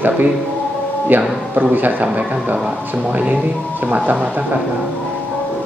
tapi yang perlu saya sampaikan bahwa semuanya ini semata-mata karena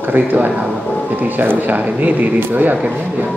keriduan Allah. Jadi saya usaha ini diridhoi akhirnya ya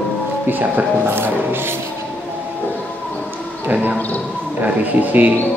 bisa berkembang lagi. Dan yang dari sisi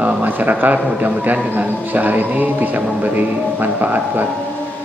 uh, masyarakat mudah-mudahan dengan usaha ini bisa memberi manfaat buat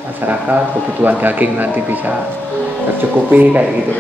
masyarakat, kebutuhan daging nanti bisa tercukupi kayak gitu.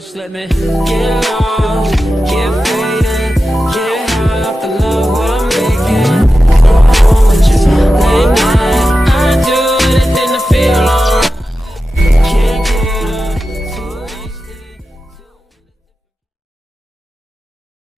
First, let me get lost, get faded, get high off the love I'm making. Go home with you late night. I do anything to feel alright. Can't get up, too wasted.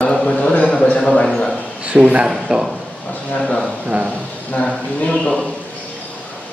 Kalau boleh tahu dengan Bapak siapa Pak ini Pak? Sunarto. Pak Sunarto. Nah. nah ini untuk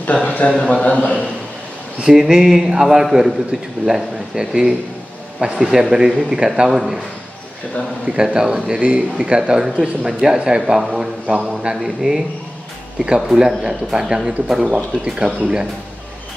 udah berjalan berapa tahun Pak ini? Di sini awal 2017 mas, jadi pas Desember ini tiga tahun ya? Tiga tahun. Jadi tiga tahun itu semenjak saya bangun bangunan ini tiga bulan. Satu kandang itu perlu waktu tiga bulan.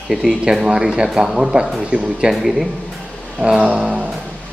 Jadi Januari saya bangun pas musim hujan gini eh,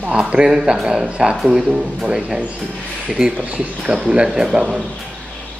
April tanggal 1 itu mulai saya isi. Jadi persis tiga bulan saya bangun.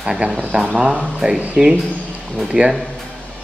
Kandang pertama saya isi kemudian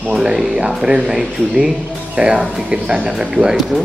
mulai April Mei Juni saya bikin kandang kedua itu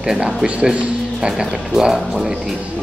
dan Agustus kandang kedua mulai diisi.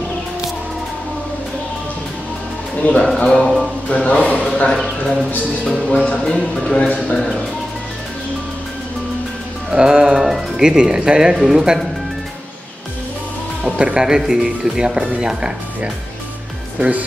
Ini Pak, kalau boleh tahu tertarik dalam bisnis pembuatan sapi bagaimana ceritanya? Uh, gini ya, saya dulu kan berkarir di dunia perminyakan ya. Terus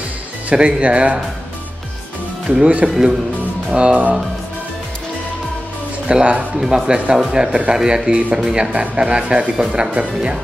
sering saya dulu sebelum uh, setelah 15 tahun saya berkarya di perminyakan karena saya di kontraktor minyak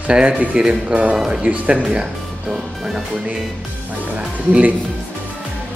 saya dikirim ke Houston ya untuk menekuni masalah drilling.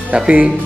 Tapi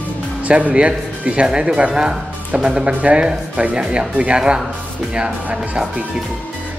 saya melihat di sana itu karena teman-teman saya banyak yang punya rang punya anu sapi gitu.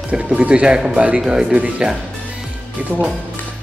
Terus begitu saya kembali ke Indonesia itu kok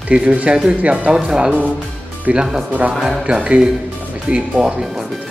di Indonesia itu setiap tahun selalu bilang kekurangan daging mesti impor impor gitu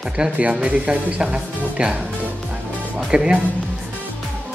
Padahal di Amerika itu sangat mudah untuk anu. akhirnya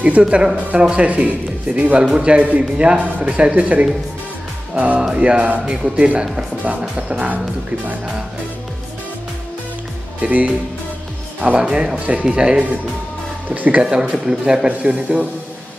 itu ter, terobsesi. Jadi walaupun saya di minyak, terus saya itu sering uh, ya ngikutin lah perkembangan peternakan itu gimana kayak gitu. Jadi awalnya obsesi saya gitu. Terus tiga tahun sebelum saya pensiun itu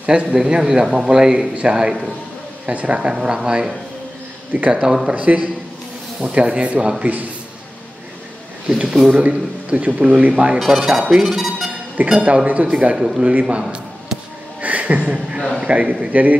saya sebenarnya sudah memulai usaha itu. Saya serahkan orang lain. Tiga tahun persis modalnya itu habis 70, 75 ekor sapi tiga tahun itu tinggal 25 nah. kayak gitu. Jadi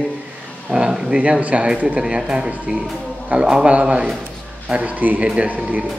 uh, intinya usaha itu ternyata harus di kalau awal-awal ya harus di handle sendiri.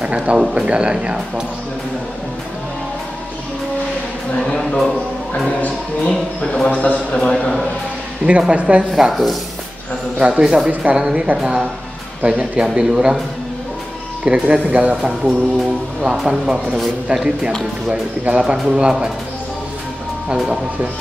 Karena tahu kendalanya apa. Nah ini untuk kandang ini berkapasitas berapa ekor? Ini kapasitas 100 100, 100 tapi sekarang ini karena banyak diambil orang kira-kira tinggal 88 Pak berapa ini tadi diambil dua ya tinggal 88 kalau kapasitas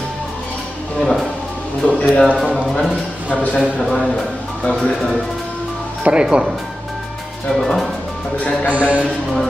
ini Pak untuk biaya pembangunan bisa berapa ini Pak? Kalau boleh tahu. Per ekor? Ya Bapak saya kandang semua.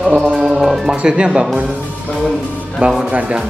Oh, maksudnya bangun bangun. bangun kandang.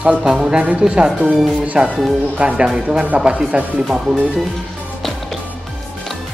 Kalau bangunan itu satu satu kandang itu kan kapasitas 50 itu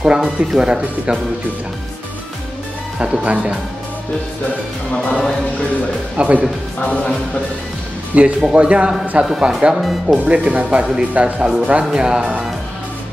kurang lebih 230 juta satu kandang. Apa itu? Ya pokoknya satu kandang komplit dengan fasilitas salurannya.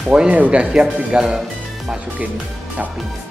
Pokoknya udah siap tinggal masukin sapinya.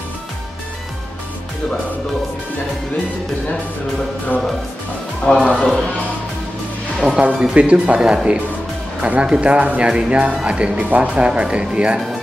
Itu pak untuk bibitnya sendiri biasanya berapa awal masuk? Oh kalau bibit itu variatif karena kita nyarinya ada yang di pasar, ada yang di anu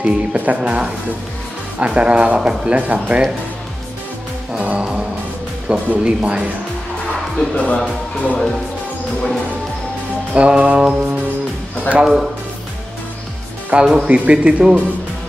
di peternak itu antara 18 sampai eh, uh, 25 ya. Itu berapa um, kalau kalau bibit itu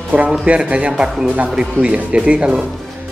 kurang lebih harganya 46.000 ya. Jadi kalau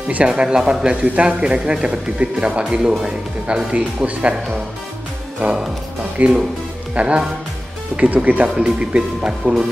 misalkan 18 juta kira-kira dapat bibit berapa kilo kayak gitu. Kalau dikurskan ke ke, ke kilo. Karena begitu kita beli bibit 46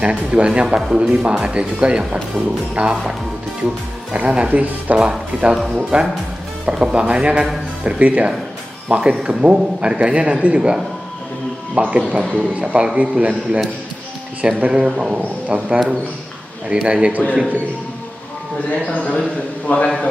Nah itu jualnya 45, ada juga yang 46, 47, karena nanti setelah kita temukan perkembangannya kan berbeda. Makin gemuk harganya nanti juga makin bagus. Apalagi bulan-bulan Desember mau tahun baru hari raya Idul Fitri. Biasanya tahun baru kemakan ke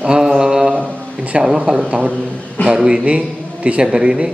Eh, insya Allah kalau tahun baru ini Desember ini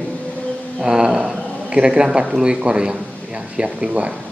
eh, kira-kira 40 ekor yang yang siap keluar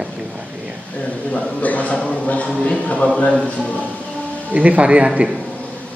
keluar ya. Ya, untuk masa pengumuman sendiri berapa bulan di sini Pak? ini variatif.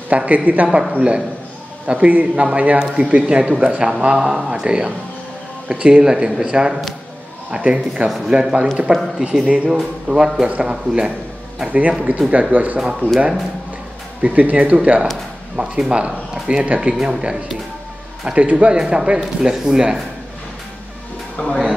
Target kita 4 bulan. Tapi namanya bibitnya itu nggak sama. Ada yang kecil ada yang besar. Ada yang tiga bulan. Paling cepat di sini itu keluar dua setengah bulan. Artinya begitu udah dua setengah bulan bibitnya itu udah maksimal. Artinya dagingnya udah isi. Ada juga yang sampai 11 bulan. Kemarin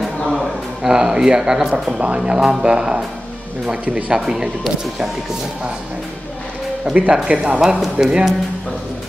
Ah, iya karena perkembangannya lambat memang jenis sapinya juga susah dikembangkan tapi target awal sebetulnya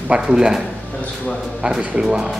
Empat bulan. 4 bulan Harus keluar. harus keluar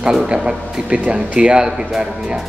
kalau dapat bibit yang ideal gitu artinya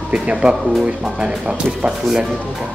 bibitnya bagus makannya bagus 4 bulan itu udah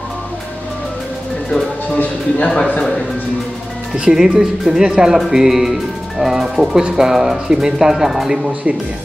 Untuk jenis bibitnya apa Pak di sini? di sini tuh sebetulnya saya lebih eh, fokus ke simental sama limusin ya.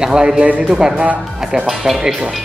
Yang lain-lain itu karena ada faktor lah.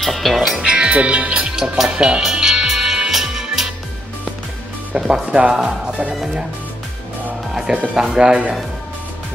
Faktor mungkin terpaksa. Terpaksa apa namanya eh, ada tetangga yang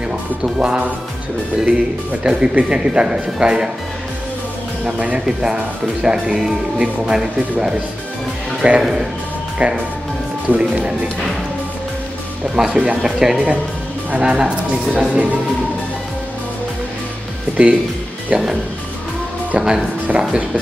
memang butuh uang suruh beli. Padahal bibitnya kita nggak suka ya. Namanya kita berusaha di lingkungan itu juga harus care care peduli dengan lingkungan. Termasuk yang kerja ini kan anak-anak lingkungan ini jadi jangan jangan 100%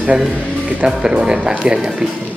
kita berorientasi hanya bisnis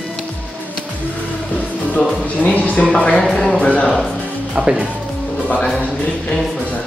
Untuk di sini sistem pakainya kering basah apanya? Untuk pakainya sendiri kering basah.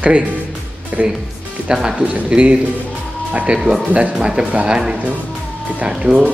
kering kering. Kita ngaduk sendiri itu. Ada 12 macam bahan itu. Kita aduk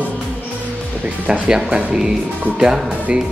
terus kita siapkan di gudang nanti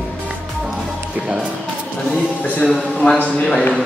uh, tinggal Nanti hasil teman sendiri Pak ini.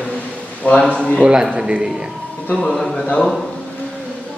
Olahan sendiri. olahan sendiri ya Itu nggak tahu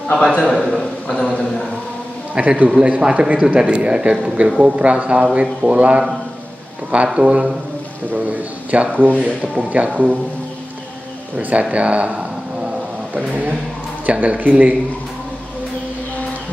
apa aja Pak itu? Macam-macamnya. ada 12 macam itu tadi ya ada bungkil kopra, sawit, polar, pekatul, terus jagung ya tepung jagung, terus ada eh, apa namanya janggal giling,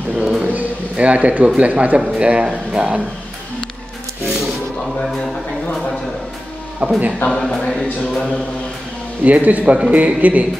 terus ya ada 12 macam ya enggak apanya Tambahan pakai hijauan apa? ya itu sebagai gini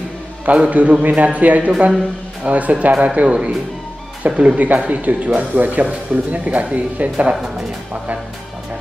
kalau di ruminansia itu kan eh, secara teori sebelum dikasih tujuan dua jam sebelumnya dikasih sentrat namanya makan makan.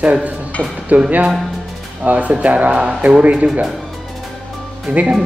Se- sebetulnya eh, secara teori juga. Ini kan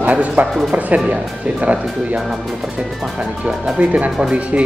harus 40% ya sentrat itu yang 60% itu makan hijauan tapi dengan kondisi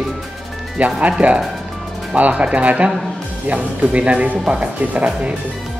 yang ada malah kadang-kadang yang dominan itu pakan sentratnya itu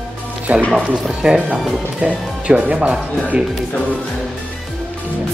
bisa 50 persen, 60 persen, jualnya malah sedikit gitu. Persen. Iya.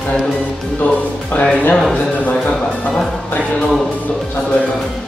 Nah untuk, perharinya nggak bisa berapa ekor Pak? Apa per kilo untuk satu ekor? Itu.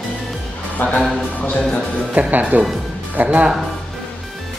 Tergantung, karena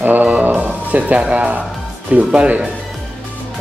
eh, secara global ya,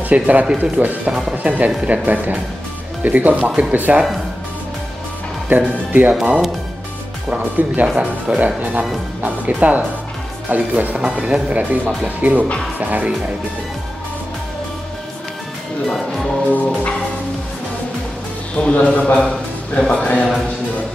sentrat itu dua setengah persen dari berat badan. Jadi kalau makin besar dan dia mau kurang lebih misalkan beratnya 6, 6 kital kali dua setengah persen berarti 15 kilo sehari kayak gitu. Itu Pak. Untuk membutuhkan berapa berapa karyawan di sini Pak?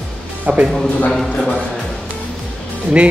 Apa ini? Membutuhkan berapa karyawan? Ini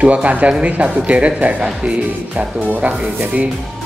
dua kandang ini satu deret saya kasih satu orang ya. Jadi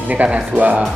ini karena dua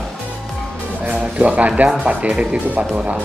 eh, dua kandang empat deret itu empat orang.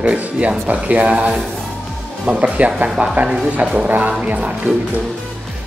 Terus yang bagian mempersiapkan pakan itu satu orang yang adu itu.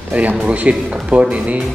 Dan yang ngurusin kebun ini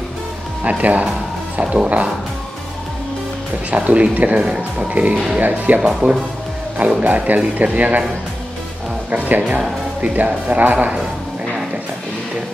ada satu orang. Terus satu leader sebagai ya siapa pun kalau nggak ada leadernya kan eh, kerjanya tidak terarah ya. Makanya ada satu leader.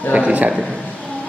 Ya. Jadi satu.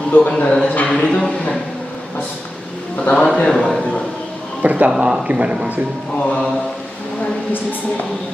Untuk kendalanya sendiri itu pas pertama itu Pak? Pertama gimana maksudnya? Oh,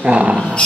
Nah,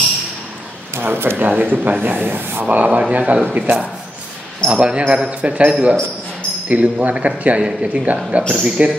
kalau kendala itu banyak ya. Awal-awalnya kalau kita awalnya karena saya juga di lingkungan kerja ya, jadi nggak nggak berpikir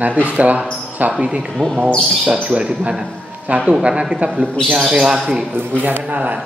nanti setelah sapi ini gemuk mau kita jual di mana. Satu karena kita belum punya relasi, belum punya kenalan.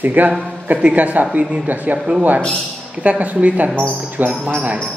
Sehingga ketika sapi ini sudah siap keluar, kita kesulitan mau kejual ke mana ya.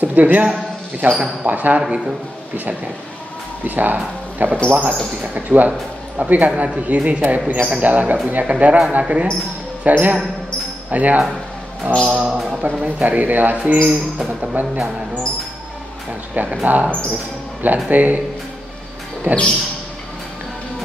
Sebetulnya misalkan ke pasar gitu bisa jadi bisa dapat uang atau bisa kejual. Tapi karena di sini saya punya kendala nggak punya kendaraan, akhirnya saya hanya uh, apa namanya cari relasi teman-teman yang anu yang sudah kenal terus belantai dan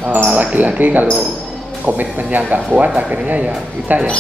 uh, lagi-lagi kalau komitmennya nggak kuat akhirnya ya kita yang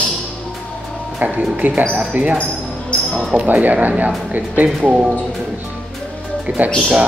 akan dirugikan. Artinya uh, pembayarannya mungkin tempo terus kita juga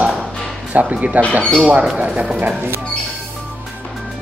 sapi kita sudah keluar nggak ada pengganti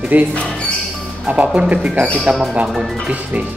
jadi apa pun ketika kita membangun bisnis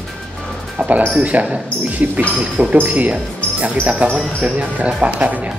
apalagi usaha isi bisnis produksi ya. Yang kita bangun sebenarnya adalah pasarnya.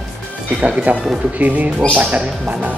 Ketika kita produksi ini oh pasarnya ke mana?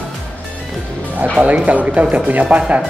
Apalagi kalau kita udah punya pasar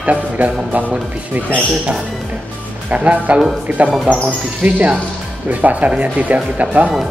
kita tinggal membangun bisnisnya itu sangat mudah. Karena kalau kita membangun bisnisnya terus pasarnya tidak kita bangun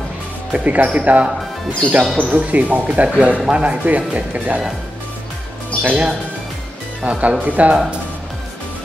ketika kita sudah produksi mau kita jual ke mana itu yang jadi kendala. Makanya nah, kalau kita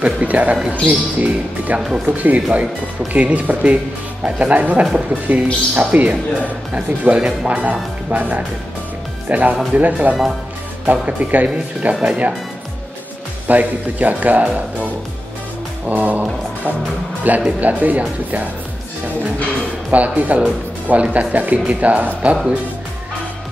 berbicara bisnis di bidang produksi baik produksi ini seperti Pak Cernak itu kan produksi sapi ya. Iya. nanti jualnya ke mana gimana dan sebagainya. Dan alhamdulillah selama tahun ketiga ini sudah banyak baik itu jagal atau oh, apa yang sudah apalagi kalau kualitas daging kita bagus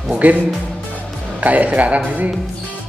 mungkin kayak sekarang ini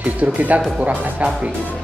justru kita kekurangan sapi gitu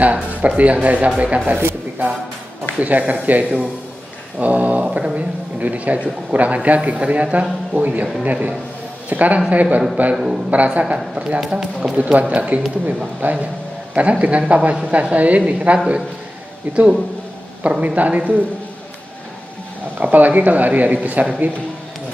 Nah, seperti yang saya sampaikan tadi ketika waktu saya kerja itu uh, apa namanya Indonesia itu kekurangan daging ternyata oh iya benar ya. Sekarang saya baru-baru merasakan ternyata kebutuhan daging itu memang banyak. Karena dengan kapasitas saya ini 100 itu permintaan itu apalagi kalau hari-hari besar gitu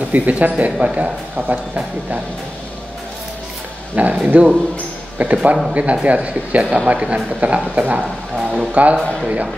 lebih besar daripada kapasitas kita. Nah itu ke depan mungkin nanti harus kerjasama dengan peternak-peternak uh, lokal atau yang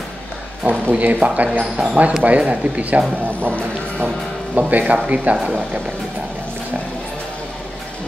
mempunyai pakan yang sama supaya nanti bisa mem mem membackup kita kalau ada permintaan yang besar.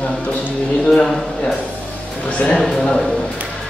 Nah, untuk sendiri itu yang ya kebersihannya bagaimana Pak?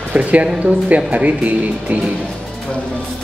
Kebersihan itu tiap hari di di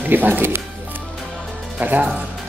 di mandi. Karena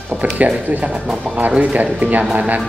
kebersihan itu sangat mempengaruhi dari kenyamanan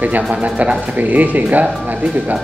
kenyamanan ternak sendiri sehingga nanti juga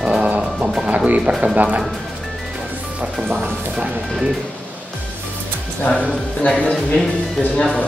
uh, mempengaruhi perkembangan perkembangan ternaknya sendiri. Nah, penyakitnya sendiri biasanya apa?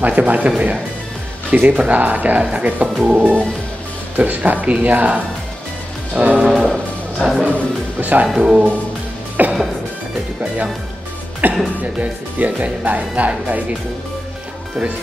Macam-macam ya. Jadi pernah ada sakit kembung, terus kakinya uh, kesandung, ada juga yang biasanya naik-naik kayak gitu. Terus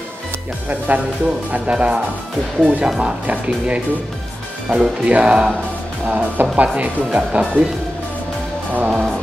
yang rentan itu antara kuku sama dagingnya itu kalau dia uh, tempatnya itu nggak bagus uh,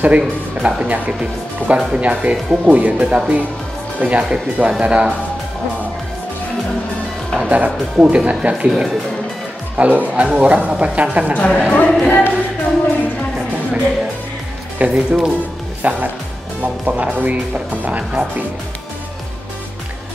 sering kena penyakit itu. Bukan penyakit kuku ya tetapi penyakit itu antara uh, antara kuku dengan daging itu. Kalau anu orang apa cantengan? Dan itu sangat mempengaruhi perkembangan sapi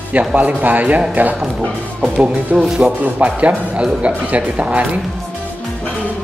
yang paling bahaya adalah kembung. Kembung itu 24 jam kalau nggak bisa ditangani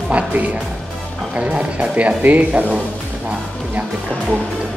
mati ya. Makanya harus hati-hati kalau kena penyakit kembung itu.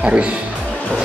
Harus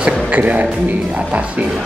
segera diatasi. Ya.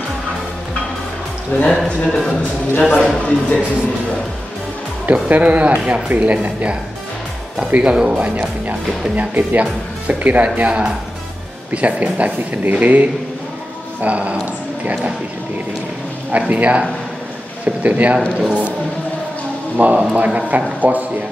sebenarnya sini dokter sendiri apa injeksi juga? Dokter hanya freelance aja. Tapi kalau hanya penyakit-penyakit yang sekiranya bisa diatasi sendiri uh, diatasi sendiri. Artinya sebetulnya untuk menekan cost ya. ya.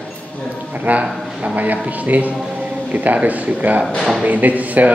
Karena namanya bisnis kita harus juga memanage se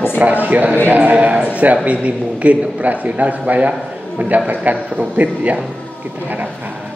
operasional ya, seminim mungkin operasional supaya mendapatkan profit yang kita harapkan.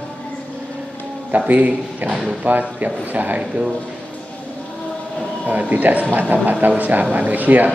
Tapi jangan lupa setiap usaha itu uh, tidak semata-mata usaha manusia.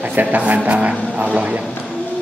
Ada tangan-tangan Allah yang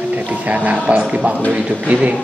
ada di sana apalagi makhluk hidup ini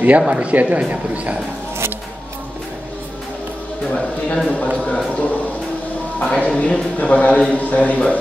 ya manusia itu hanya berusaha. Ya pak. Ini kan lupa juga untuk pakai sendiri berapa kali sehari pak?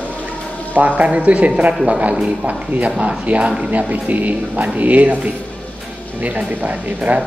Pakan itu sentra dua kali pagi sama siang ini habis dimandiin habis ini nanti pak sentra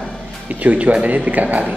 hijau-hijauannya tiga kali.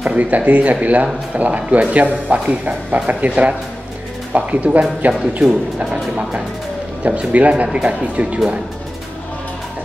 Seperti tadi saya bilang setelah dua jam pagi kan pakan sentra pagi itu kan jam 7 kita kasih makan. Jam 9 nanti kasih jujuan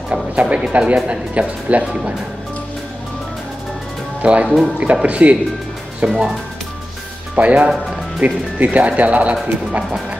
sampai kita lihat nanti jam 11 gimana setelah itu kita bersihin semua supaya tidak ada lalat di tempat makan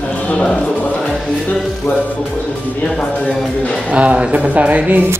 Nah, itu Pak, untuk kotoran itu buat pupuk sendiri apa ada yang ambil? Ah, sementara ini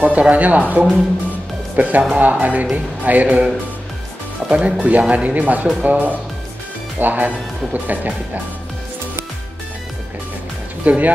kotorannya langsung bersama anu ini air apa namanya guyangan ini masuk ke lahan rumput gajah kita. Lahan rumput gajah kita. Sebetulnya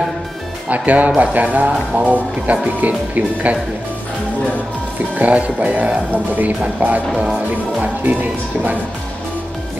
ada wacana mau kita bikin biogas ya. Iya. Biogas supaya memberi manfaat ke lingkungan sini. Cuman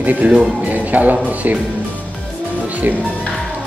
ini belum ya insya Allah musim musim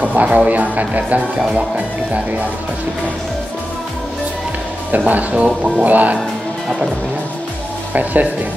kemarau yang akan datang insya Allah akan kita realisasikan termasuk pengolahan apa namanya feses ya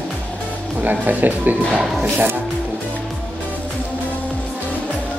pengolahan feses itu juga rencana gitu.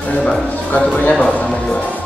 Pak, suka dukanya apa sama juga?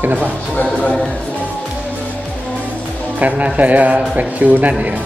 Kenapa? Suka dukanya karena saya pensiunan ya.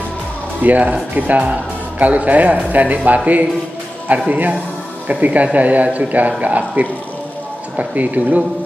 Ya kita kalau saya saya nikmati artinya ketika saya sudah nggak aktif seperti dulu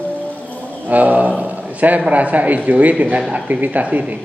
eh, saya merasa enjoy dengan aktivitas ini.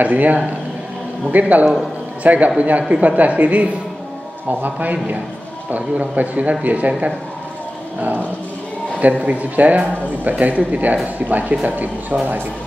Artinya mungkin kalau saya nggak punya aktivitas ini mau ngapain ya? Apalagi orang pensiunan biasanya kan eh, dan prinsip saya ibadah itu tidak harus di masjid atau di musola gitu.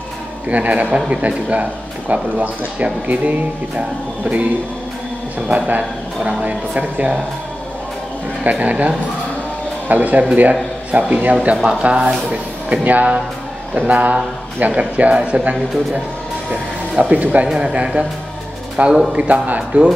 Dengan harapan kita juga buka peluang kerja begini kita memberi kesempatan orang lain bekerja. Kadang-kadang kalau saya melihat sapinya udah makan terus kenyang tenang yang kerja senang itu udah, udah. tapi dukanya kadang-kadang kalau kita ngadu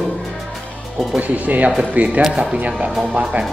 komposisinya yang berbeda sapinya nggak mau makan.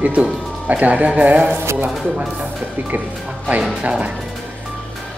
Itu kadang-kadang saya pulang itu masa berpikir apa yang salah?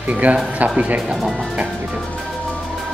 Sehingga sapi saya nggak mau makan gitu.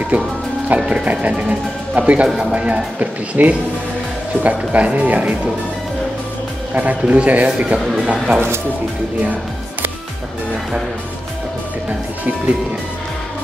Itu kalau berkaitan dengan tapi kalau namanya berbisnis suka dukanya ya itu. Karena dulu saya 36 tahun itu di dunia perminyakan yang penuh dengan disiplin ya.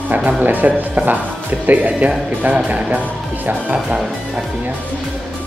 Karena meleset setengah detik aja kita kadang-kadang bisa fatal. Artinya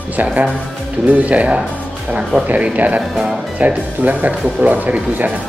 misalkan dulu saya transport dari darat ke saya kebetulan ke Pulau Seribu sana.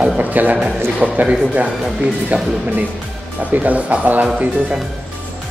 Kalau perjalanan helikopter itu kan lebih 30 menit. Tapi kalau kapal laut itu kan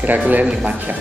kira-kira 5 jam.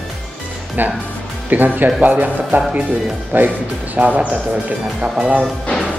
Nah dengan jadwal yang ketat gitu ya baik itu pesawat atau dengan kapal laut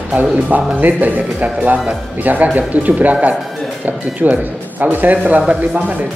kalau 5 menit aja kita terlambat. Misalkan jam 7 berangkat jam 7 harus kalau saya terlambat 5 menit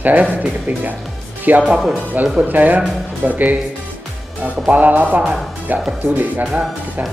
saya mesti ketinggalan. Siapa pun walaupun saya sebagai uh, kepala lapangan nggak peduli karena kita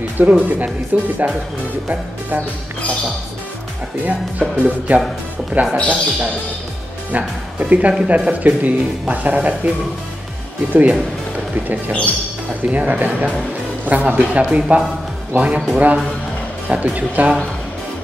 justru dengan itu kita harus menunjukkan kita harus waktu artinya sebelum jam keberangkatan kita harus ada. Nah ketika kita terjun di masyarakat ini itu yang berbeda jauh. Artinya kadang-kadang orang ambil sapi pak uangnya kurang satu juta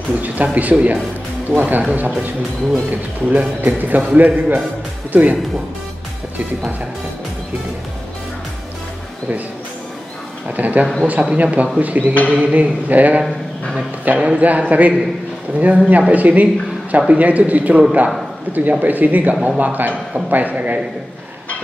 10 juta besok ya itu kadang-kadang sampai seminggu ada sebulan ada tiga bulan juga. Itu yang wah terjadi masyarakat begini ya. Terus kadang-kadang oh sapinya bagus gini gini. Gini saya kan percaya udah anterin. Ternyata nyampe sini sapinya itu dicelodang itu nyampe sini nggak mau makan. Kempes kayak gitu.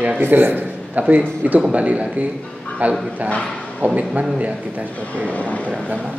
Ya gitu lah. Tapi itu kembali lagi kalau kita komitmen ya kita sebagai orang beragama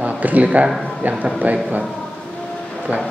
uh, berikan yang terbaik buat buat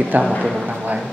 kita maupun orang lain.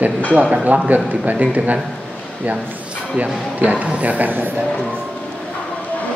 Dan itu akan langgeng dibanding dengan yang yang diadakan tadi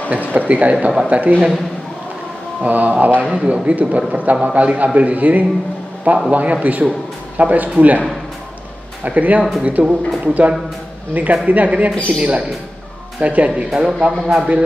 dan seperti kayak bapak tadi kan? Uh, awalnya juga begitu baru pertama kali ngambil di sini pak uangnya besok sampai sebulan. Akhirnya begitu kebutuhan meningkat gini akhirnya ke sini lagi. Saya janji kalau kamu ngambil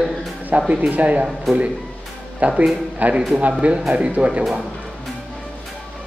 sapi di saya boleh. Tapi hari itu ngambil hari itu ada uang.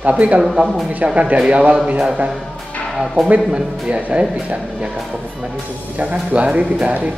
Tapi kalau kamu misalkan dari awal misalkan uh, komitmen ya saya bisa menjaga komitmen itu. Misalkan dua hari tiga hari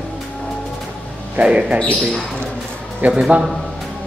kayak kayak gitu ya. ya memang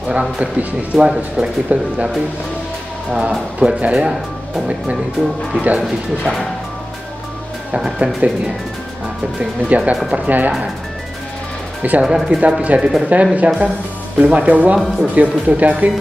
orang berbisnis itu harus fleksibel tapi uh, buat saya komitmen itu di dalam bisnis sangat sangat penting ya. Nah, penting menjaga kepercayaan. Misalkan kita bisa dipercaya misalkan belum ada uang terus dia butuh daging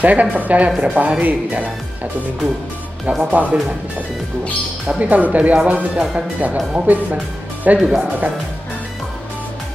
saya kan percaya berapa hari di dalam satu minggu. Nggak apa-apa ambil nanti satu minggu. Tapi kalau dari awal misalkan tidak nggak komitmen saya juga akan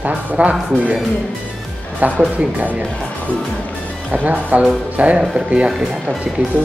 tak ragu ya. Takut sih enggak ya takut karena kalau saya berkeyakinan rezeki itu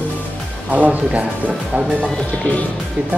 Allah sudah atur. Kalau memang rezeki kita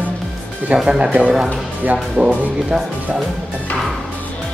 misalkan ada orang yang bohongi kita insya Allah akan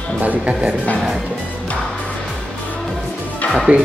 kembalikan dari mana aja. Tapi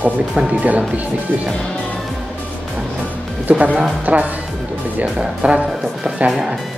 komitmen di dalam bisnis itu sangat itu karena trust untuk menjaga trust atau kepercayaan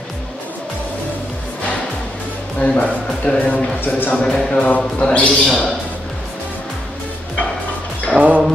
Baik Pak, ada yang bisa disampaikan ke peternak Indonesia Pak? um,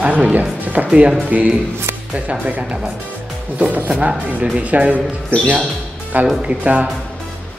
anu ya seperti yang di saya sampaikan apa untuk peternak Indonesia sebetulnya kalau kita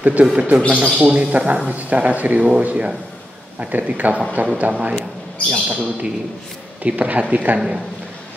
betul-betul menekuni ternak ini secara serius ya ada tiga faktor utama yang yang perlu di, diperhatikan ya.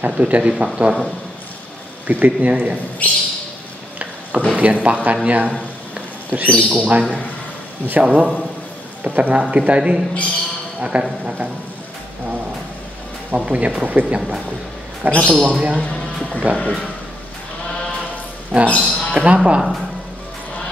Satu dari faktor bibitnya ya kemudian pakannya terus lingkungannya insya Allah peternak kita ini akan akan uh, mempunyai profit yang bagus. Karena peluangnya cukup bagus. Nah, kenapa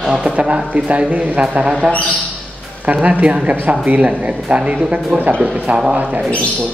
uh, peternak kita ini rata-rata? Karena dianggap sambilan. Kayak petani itu kan gue sambil ke sawah cari rumput.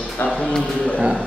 Nah,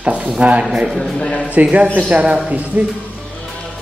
tabungan kayak gitu. Sehingga secara bisnis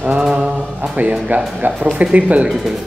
uh, apa ya nggak nggak profitable gitu loh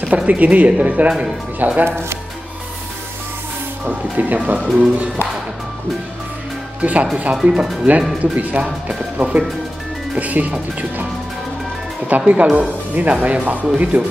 seperti gini ya terus terang nih misalkan kalau bibitnya bagus, pakannya bagus, itu satu sapi per bulan itu bisa dapat profit bersih satu juta. Tetapi kalau ini namanya makhluk hidup,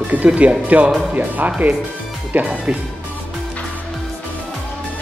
begitu dia down, dia sakit, udah habis.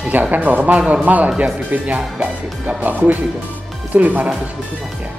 Misalkan normal-normal aja bibitnya nggak nggak bagus itu, itu 500 ribu mas ya.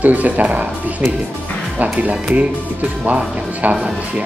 Itu secara bisnis ya. Lagi-lagi itu semua hanya usaha manusia.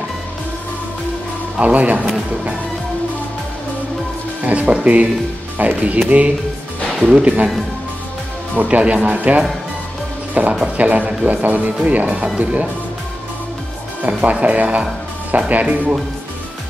Allah yang menentukan. Nah, seperti kayak di sini dulu dengan modal yang ada setelah perjalanan dua tahun itu ya alhamdulillah tanpa saya sadari wah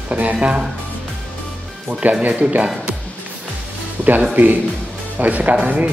ternyata modalnya itu udah udah lebih oh, sekarang ini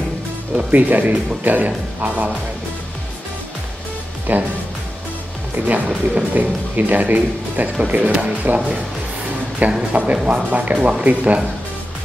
lebih dari modal yang awal. Dan mungkin yang lebih penting. Hindari kita sebagai orang Islam ya. Jangan sampai pakai uang riba.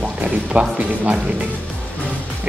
Uang dari bank pinjaman ini.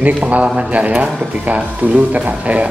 Ini pengalaman saya ketika dulu ternak saya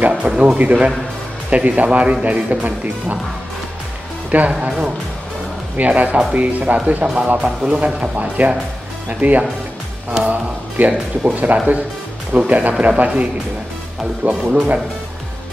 nggak penuh gitu kan. Saya ditawarin dari teman di bank. Udah anu miara sapi 100 sama 80 kan sama aja. Nanti yang eh, biar cukup 100 perlu dana berapa sih gitu kan. Kalau 20 kan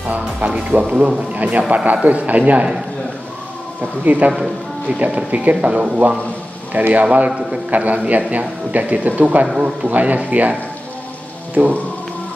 uh, kali 20 hanya 400 hanya ya. Tapi kita tidak berpikir kalau uang dari awal itu kan karena niatnya udah ditentukan, oh bunganya sekian. Itu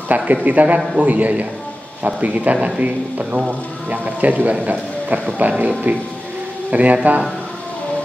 target kita kan, oh iya ya. Tapi kita nanti penuh, yang kerja juga nggak terbebani lebih. Ternyata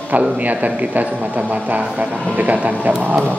kalau niatan kita semata-mata karena pendekatan sama Allah,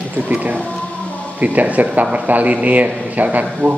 itu tidak tidak serta merta linear. Misalkan, wah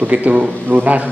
begitu lunas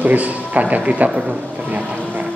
terus kandang kita penuh ternyata enggak.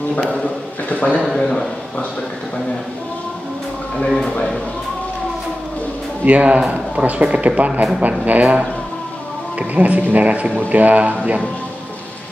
Ini Pak untuk ke depannya bagaimana Pak? Prospek ke depannya ada yang apa ya? Pak? ya prospek ke depan harapan saya generasi-generasi muda yang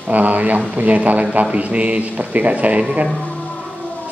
eh, yang punya talenta bisnis seperti kak saya ini kan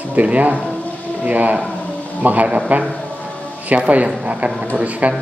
sebetulnya ya mengharapkan siapa yang akan meneruskan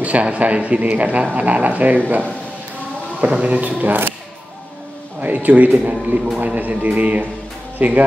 usaha saya sini karena anak-anak saya juga apa namanya sudah eh, enjoy dengan lingkungannya sendiri ya. Sehingga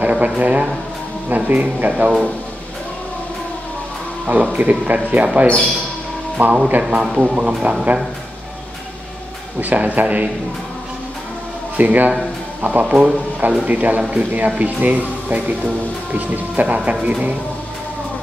harapan saya nanti nggak tahu Allah kirimkan siapa yang mau dan mampu mengembangkan usaha saya ini. Sehingga apa pun kalau di dalam dunia bisnis baik itu bisnis peternakan gini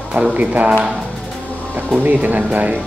kalau kita tekuni dengan baik.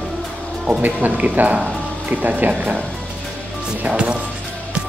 Komitmen kita kita jaga. Insya Allah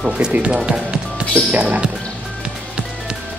profit itu akan berjalan.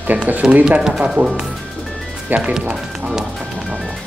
Dan kesulitan apa pun yakinlah Allah akan menolong.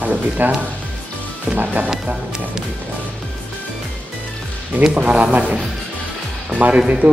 Kalau kita semata-mata mencari hidayah. Ini pengalaman ya. Kemarin itu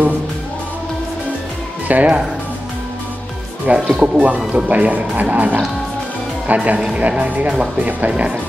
saya nggak cukup uang untuk bayar anak-anak kandang ini karena ini kan waktunya bayaran.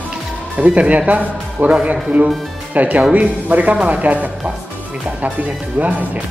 Tapi ternyata orang yang dulu saya jauhi mereka malah datang pak minta sapinya dua aja.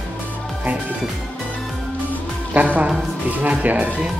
tanpa disengaja artinya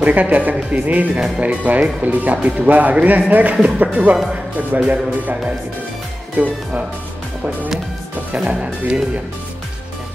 mereka datang ke sini dengan baik-baik beli sapi dua akhirnya saya kan dapat dua dan bayar mereka kayak gitu itu uh, apa namanya perjalanan real yang, yang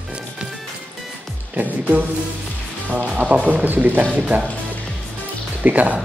dan itu uh, apa pun kesulitan kita ketika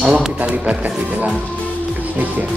Allah kita libatkan di dalam bisnis ya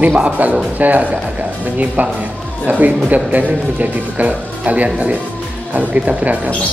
ini maaf kalau saya agak-agak menyimpang ya. Tapi mudah-mudahan ini menjadi bekal kalian-kalian. Kalau kita beragama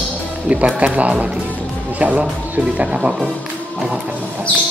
libatkanlah Allah di situ. Insya Allah kesulitan apa pun Allah akan membantu.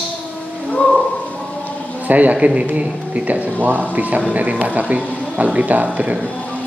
Saya yakin ini tidak semua bisa menerima tapi kalau kita ber,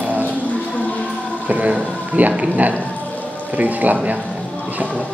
uh, berkeyakinan berislam yang insya Allah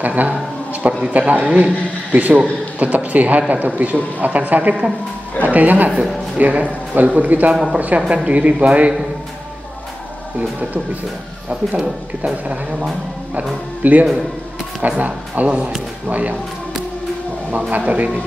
karena seperti ternak ini besok tetap sehat atau besok akan sakit kan? Ada yang ngatur ya kan? Walaupun kita mempersiapkan diri baik. Belum tentu bisa tapi kalau kita hanya mau karena beliau karena Allah lah yang semua yang mengatur ini.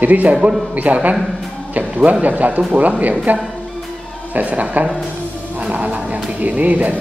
Jadi saya pun misalkan jam 2 jam 1 pulang ya udah. Saya serahkan anak-anak yang di sini dan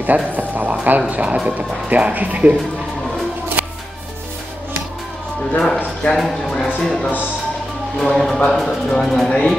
kita tetap tawakal usaha tetap ada gitu ya Yaudah, sekian terima kasih atas doanya Bapak untuk dari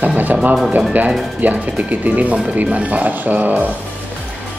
sama-sama mudah-mudahan yang sedikit ini memberi manfaat ke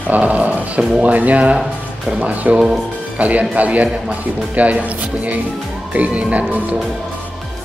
uh, semuanya termasuk kalian-kalian yang masih muda yang mempunyai keinginan untuk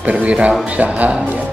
berwirausaha ya.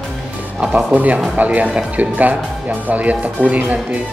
Apa pun yang kalian terjunkan yang kalian tekuni nanti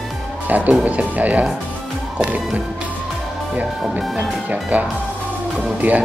satu pesan saya komitmen ya komitmen dijaga. Kemudian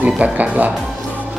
libatkanlah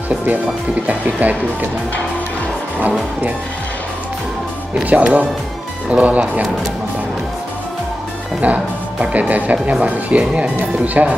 setiap aktivitas kita itu dengan Allah ya. Insya Allah Allah lah yang membantu. Karena pada dasarnya manusia ini hanya berusaha.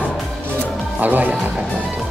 Allah yang akan bantu.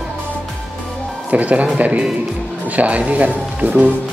Terus terang dari usaha ini kan dulu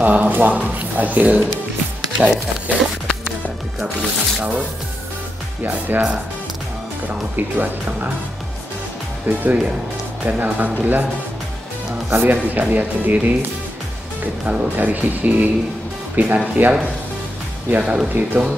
uh, uang hasil saya kerja ternyata 36 tahun. Ya ada kurang lebih dua setengah. Itu ya. Dan alhamdulillah uh, kalian bisa lihat sendiri kalau dari sisi finansial ya kalau dihitung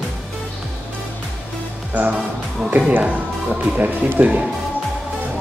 uh, mungkin ya lebih dari situ ya.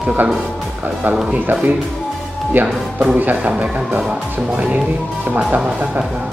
Itu kalau kalau, kalau ini tapi yang perlu saya sampaikan bahwa semuanya ini semata-mata karena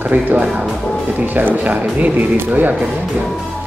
keriduan Allah. Jadi saya usaha ini diridhoi akhirnya ya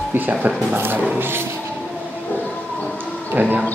bisa berkembang lagi dan yang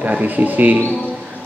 dari sisi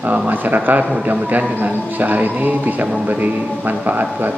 uh, masyarakat mudah-mudahan dengan usaha ini bisa memberi manfaat buat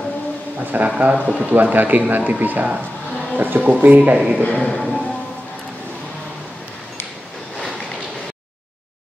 masyarakat. Kebutuhan daging nanti bisa tercukupi kayak gitu kan